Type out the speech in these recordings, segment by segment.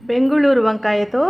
బెంగుళూరు వంకాయతో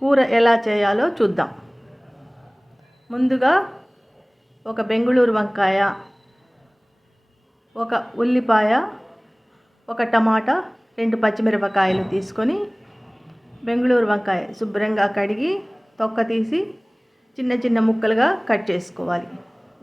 కూర ఎలా చేయాలో చూద్దాం. ముందుగా ఒక బెంగుళూరు వంకాయ ఒక ఉల్లిపాయ ఒక టమాటా రెండు పచ్చిమిరపకాయలు తీసుకొని బెంగుళూరు వంకాయ శుభ్రంగా కడిగి తొక్క తీసి చిన్న చిన్న ముక్కలుగా కట్ చేసుకోవాలి.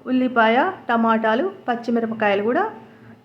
ఉల్లిపాయ టమాటాలు పచ్చిమిరపకాయలు కూడా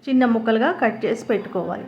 చిన్న ముక్కలుగా కట్ చేసి పెట్టుకోవాలి.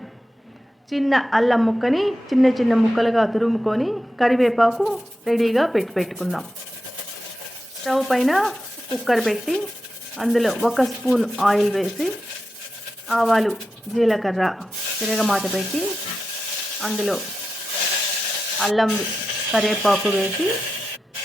చిన్న అల్లం ముక్కని చిన్న చిన్న ముక్కలుగా తురుముకొని కరివేపాకు రెడీగా పెట్టి పెట్టుకుందాం. స్టవ్ పైన కుక్కర్ పెట్టి అందులో ఒక స్పూన్ ఆయిల్ వేసి ఆవాలు జీలకర్ర తిరగమాత పెట్టి అందులో అల్లం కరివేపాకు వేసి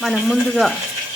మనం ముందుగా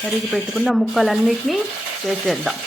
కరిగి పెట్టుకున్న ముక్కలన్నిటినీ వేసేద్దాం.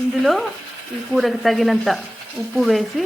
ఇందులో ఈ కూరకు తగినంత ఉప్పు వేసి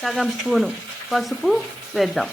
సగం స్పూను పసుపు వేద్దాం.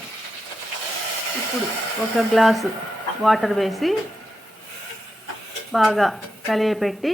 ఇప్పుడు ఒక గ్లాసు వాటర్ వేసి బాగా కలియపెట్టి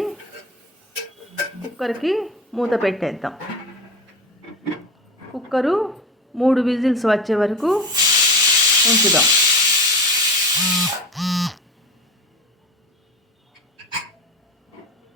కుక్కర్కి మూత పెట్టేద్దాం. కుక్కరు మూడు విజిల్స్ వచ్చే వరకు ఉంచుదాం.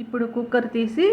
ఇప్పుడు కుక్కర్ తీసి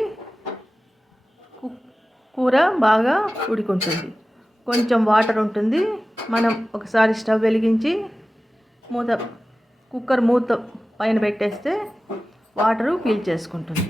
కూర బాగా ఉడికుంటుంది. కొంచెం వాటర్ ఉంటుంది. మనం ఒకసారి స్టవ్ వెలిగించి మూత కుక్కర్ మూత పైన పెట్టేస్తే వాటరు పీల్చేసుకుంటుంది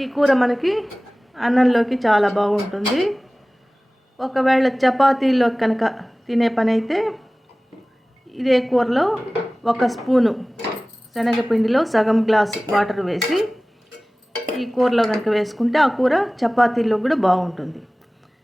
ఈ కూర మనకి అన్నంలోకి చాలా బాగుంటుంది. ఒకవేళ చపాతీలో కనుక తినే పని అయితే ఇదే కూరలో ఒక స్పూను శనగపిండిలో సగం గ్లాస్ వాటర్ వేసి ఈ కూరలో కనుక వేసుకుంటే ఆ కూర చపాతీల్లో కూడా బాగుంటుంది.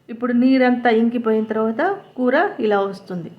ఇప్పుడు నీరంతా ఇంకిపోయిన తర్వాత కూర ఇలా వస్తుంది.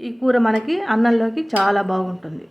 ఈ కూర మనకి అన్నంలోకి చాలా బాగుంటుంది.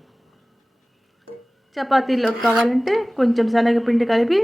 చపాతీలోకి కావాలంటే కొంచెం శనగపిండి కలిపి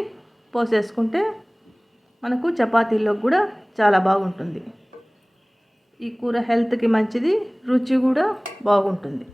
పోసేసుకుంటే మనకు చపాతీల్లో కూడా చాలా బాగుంటుంది. ఈ కూర హెల్త్కి మంచిది రుచి కూడా బాగుంటుంది.